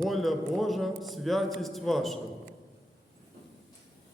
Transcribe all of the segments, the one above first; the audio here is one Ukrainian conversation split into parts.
воля Божа, святість ваша.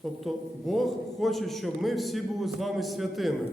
Тобто Бог хоче, щоб ми всі були з вами святими.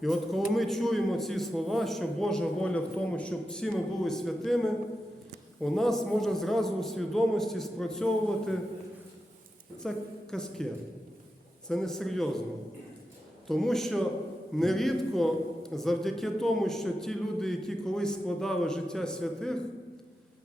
І от коли ми чуємо ці слова, що Божа воля в тому, щоб всі ми були святими, у нас може зразу у свідомості спрацьовувати це казки. Це несерйозно. Тому що нерідко завдяки тому, що ті люди, які колись складали життя святих,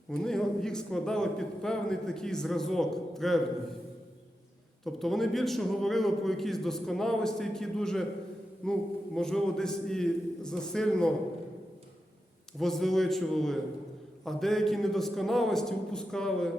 вони їх складали під певний такий зразок древній. Тобто вони більше говорили про якісь досконалості, які дуже, ну, можливо, десь і засильно возвеличували, а деякі недосконалості упускали.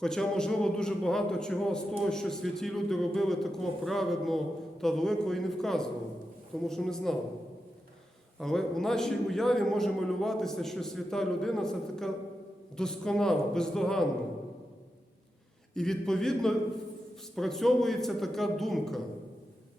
Хоча, можливо, дуже багато чого з того, що святі люди робили такого праведного та великого і не вказували, тому що не знали. Але у нашій уяві може малюватися, що свята людина це така досконала, бездоганна. І відповідно спрацьовується така думка.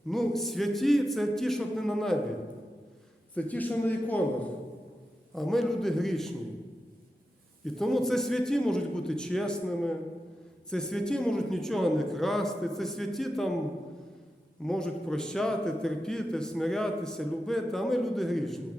Ну, святі це ті, що не на небі, це ті, що на іконах, а ми люди грішні. І тому це святі можуть бути чесними, це святі можуть нічого не красти, це святі там можуть прощати, терпіти, смирятися, любити, а ми люди грішні.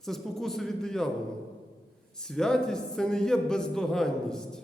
Це спокуса від диявола. Святість це не є бездоганність.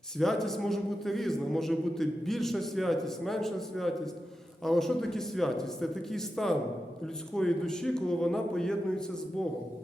Святість може бути різна, може бути більша святість, менша святість. Але що таке святість? Це такий стан людської душі, коли вона поєднується з Богом.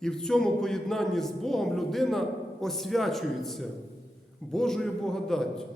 І в цьому поєднанні з Богом людина освячується Божою благодаттю.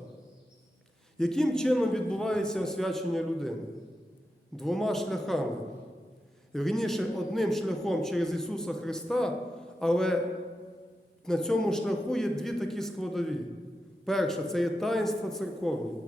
Яким чином відбувається освячення людини? Двома шляхами. Вірніше, одним шляхом через Ісуса Христа, але на цьому шляху є дві такі складові. Перше, це є таїнство церковне.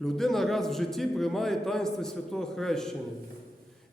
Людина раз в житті приймає таїнство святого хрещення,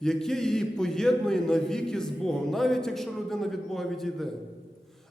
яке її поєднує навіки з Богом, навіть якщо людина від Бога відійде.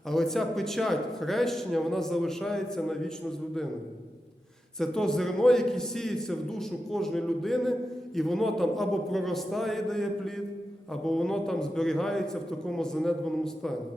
Але ця печать хрещення вона залишається навічно з людиною. Це то зерно, яке сіється в душу кожної людини, і воно там або проростає і дає плід, або воно там зберігається в такому занедбаному стані.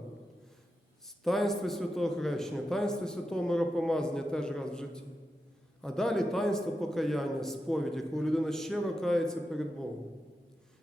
Таїнство святого хрещення, таїнство святого миропомазання теж раз в житті. А далі таїнство покаяння, сповіді, коли людина щиро кається перед Богом.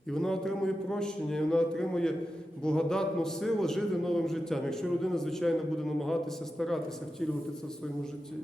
І вона отримує прощення, і вона отримує благодатну силу жити новим життям, якщо людина, звичайно, буде намагатися старатися втілювати це в своєму житті.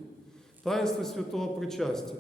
Таїнство святого причастя.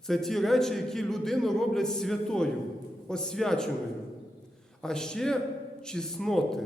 Це ті речі, які людину роблять святою, освяченою. А ще чесноти,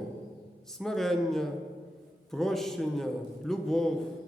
смирення, прощення, любов,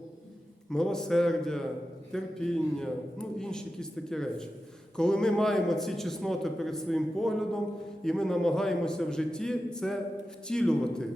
милосердя, терпіння, ну інші якісь такі речі. Коли ми маємо ці чесноти перед своїм поглядом, і ми намагаємося в житті це втілювати,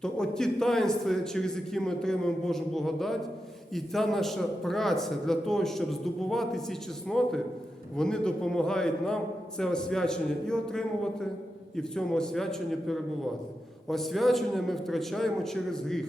то от ті таїнства, через які ми отримуємо Божу благодать, і та наша праця для того, щоб здобувати ці чесноти, вони допомагають нам це освячення і отримувати, і в цьому освяченні перебувати. Освячення ми втрачаємо через гріх.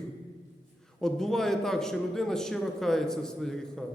От буває так, що людина щиро кається в своїх гріхах,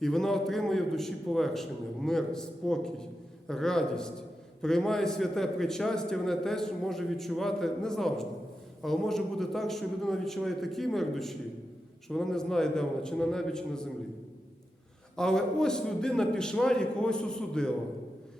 і вона отримує в душі полегшення, мир, спокій, радість, приймає святе причастя, вона теж може відчувати не завжди. Але може бути так, що людина відчуває такий мир душі, що вона не знає, де вона, чи на небі, чи на землі. Але ось людина пішла і когось осудила,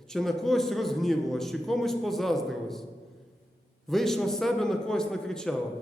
чи на когось розгнівалась, чи комусь позаздрилась, вийшла з себе, на когось накричала.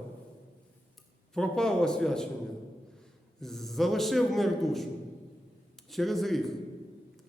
Пропало освячення, залишив мир душу через гріх.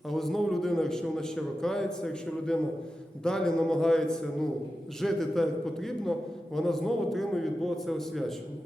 Але знову людина, якщо вона ще рокається, якщо людина далі намагається ну, жити так, як потрібно, вона знову отримує від Бога це освячення.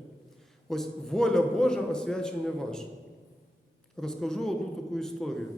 Ось воля Божа, освячення ваше. Розкажу одну таку історію.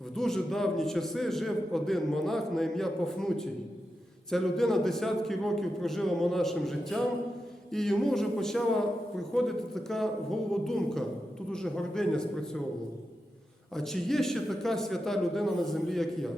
В дуже давні часи жив один монах на ім'я Пафнутій. Ця людина десятки років прожила монашим життям, і йому вже почала приходити така в тут уже гординя спрацьовувала. А чи є ще така свята людина на землі, як я?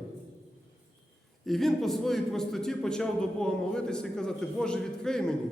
І він по своїй простоті почав до Бога молитися і казати, Боже, відкрий мені,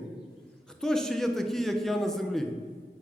хто ще є такий, як я на землі?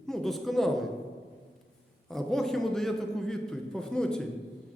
Ну, досконалий. А Бог йому дає таку відповідь, Пафнутій,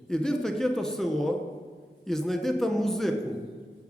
іди в таке-то село і знайди там музику,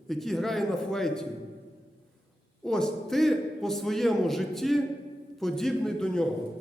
який грає на флейті. Ось ти по своєму житті подібний до нього.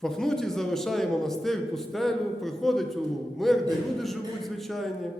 Пафнутій залишає монастир, пустелю, приходить у мир, де люди живуть звичайні,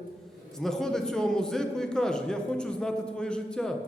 знаходить цього музику і каже: Я хочу знати твоє життя.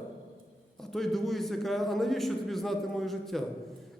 А той дивується, і каже, а навіщо тобі знати моє життя?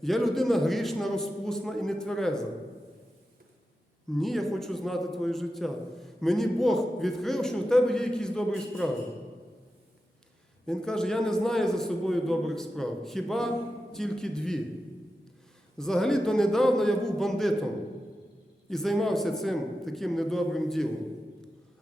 Я людина грішна, розпусна і нетвереза. Ні, я хочу знати твоє життя. Мені Бог відкрив, що в тебе є якісь добрі справи. Він каже: я не знаю за собою добрих справ, хіба тільки дві. Взагалі донедавна я був бандитом і займався цим таким недобрим ділом.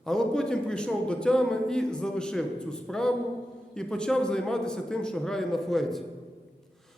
Але потім прийшов до тями і залишив цю справу і почав займатися тим, що грає на флеті.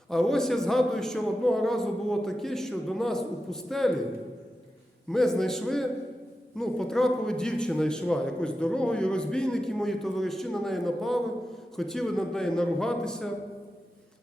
А ось я згадую, що одного разу було таке, що до нас у пустелі ми знайшли, ну, потрапили, дівчина йшла якось дорогою, розбійники мої товариші на неї напали, хотіли над нею наругатися,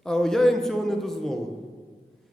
але я їм цього не дозволив.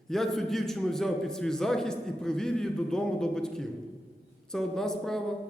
Я цю дівчину взяв під свій захист і привів її додому до батьків. Це одна справа.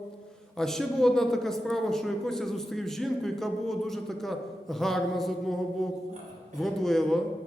А ще була одна така справа, що якось я зустрів жінку, яка була дуже така гарна з одного боку, вродлива,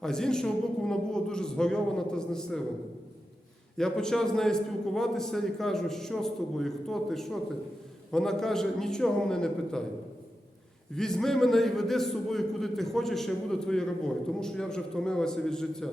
а з іншого боку, вона була дуже згорьована та знесилена. Я почав з нею спілкуватися і кажу, що з тобою, хто ти, що ти. Вона каже, нічого мене не питай. Візьми мене і веди з собою, куди ти хочеш, я буду твоєю рабою, тому що я вже втомилася від життя.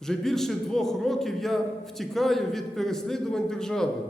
Вже більше двох років я втікаю від переслідувань держави.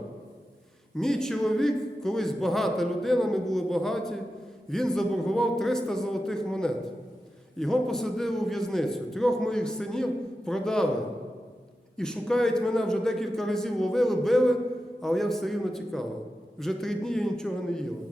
Мій чоловік, колись багата людина, ми були багаті, він заборгував 300 золотих монет. Його посадили у в'язницю. Трьох моїх синів продали. І шукають мене вже декілька разів ловили, били, але я все рівно тікала. Вже три дні я нічого не їла.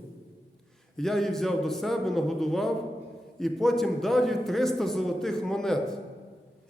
Я її взяв до себе, нагодував і потім дав їй 300 золотих монет.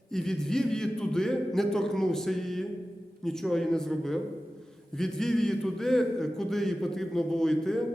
І відвів її туди, не торкнувся її, нічого їй не зробив. Відвів її туди, куди їй потрібно було йти.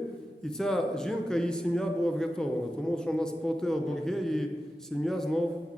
І ця жінка, її сім'я була врятована, тому що вона сплатила борги, і сім'я знов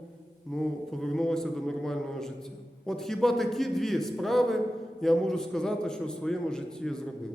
ну, повернулася до нормального життя. От хіба такі дві справи я можу сказати, що в своєму житті зробив.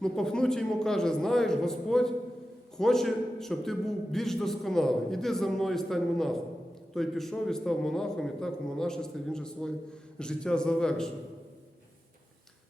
Ну, Пафнутій йому каже: знаєш, Господь хоче, щоб ти був більш досконалий. Іди за мною і стань монахом. Той пішов і став монахом, і так у монашестві він же своє життя завершив.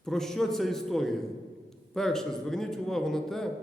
Про що ця історія? Перше, зверніть увагу на те,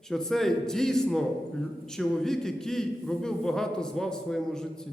що це дійсно чоловік, який робив багато зла в своєму житті.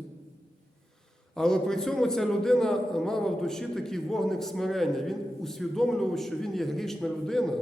Але при цьому ця людина мала в душі такий вогник смирення. Він усвідомлював, що він є грішна людина.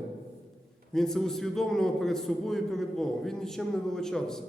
Він це усвідомлював перед собою і перед Богом. Він нічим не вилучався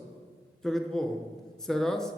перед Богом. Це раз.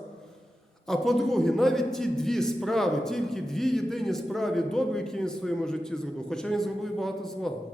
А по-друге, навіть ті дві справи, тільки дві єдині справи добрі, які він в своєму житті зробив, хоча він зробив багато зла.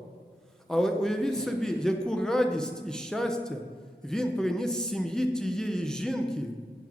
Але уявіть собі, яку радість і щастя він приніс сім'ї тієї жінки,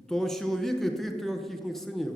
того чоловіка і трьох їхніх синів.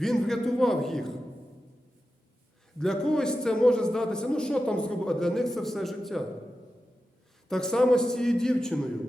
Він врятував їх. Для когось це може здатися, ну що там зробив, а для них це все життя. Так само з цією дівчиною.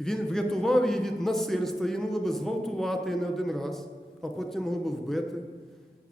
Він врятував її від насильства, її могли би зґвалтувати не один раз, а потім могли би вбити.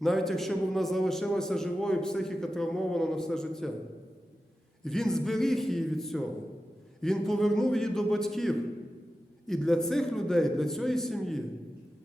Навіть якщо б вона залишилася живою, психіка травмована на все життя. Він зберіг її від цього. Він повернув її до батьків. І для цих людей, для цієї сім'ї,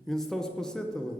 він став Спасителем.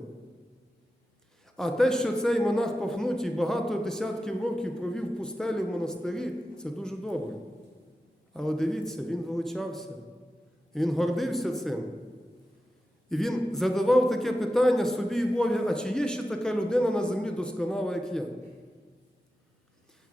А те, що цей монах Пафнутій багато десятків років провів в пустелі в монастирі, це дуже добре. Але дивіться, він величався, він гордився цим. І він задавав таке питання собі і Богу, а чи є ще така людина на землі досконала, як я?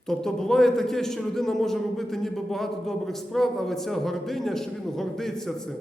Тобто буває таке, що людина може робити ніби багато добрих справ, але ця гординя, що він гордиться цим.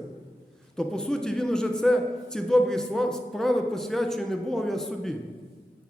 То по суті він уже це, ці добрі справи посвячує не Богові, а собі.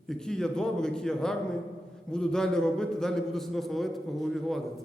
Який я добрий, який я гарний, буду далі робити, далі буду себе хвалити, по голові гладити.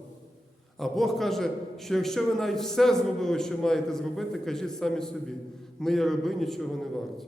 А Бог каже, що якщо ви навіть все зробили, що маєте зробити, кажіть самі собі, ми є раби, нічого не варті.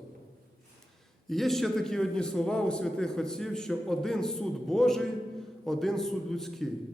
І є ще такі одні слова у святих отців, що один суд Божий, один суд людський.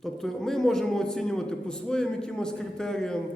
Тобто ми можемо оцінювати по своїм якимось критеріям,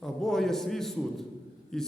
а Бога є свій суд і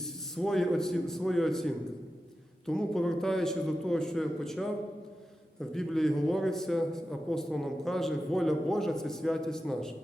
своя оцінка. Тому, повертаючись до того, що я почав, в Біблії говориться, апостол нам каже, воля Божа це святість наша,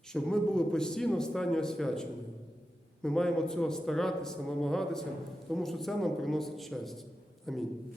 щоб ми були постійно в стані освячення. Ми маємо цього старатися, намагатися, тому що це нам приносить щастя. Амінь.